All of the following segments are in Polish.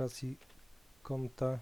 rejestracji konta.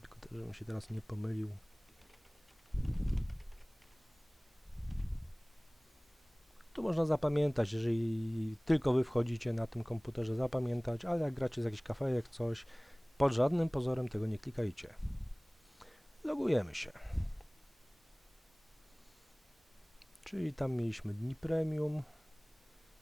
Tylko żebym się teraz nie pomylił. Tu można zapamiętać, jeżeli tylko wy wchodzicie na tym komputerze, zapamiętać, ale jak gracie z jakiś kafejek, coś, pod żadnym pozorem tego nie klikajcie. Logujemy się. Czyli tam mieliśmy dni premium,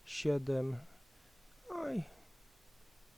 7, no i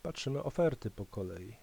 patrzymy oferty po kolei.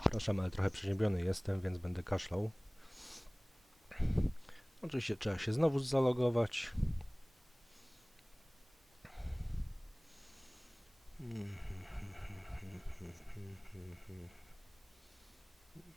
Przepraszam, ale trochę przeziębiony jestem, więc będę kaszlał. Oczywiście trzeba się znowu zalogować.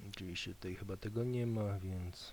Oczywiście tutaj chyba tego nie ma, więc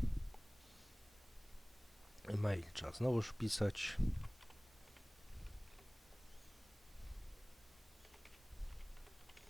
mail trzeba znowu wpisać.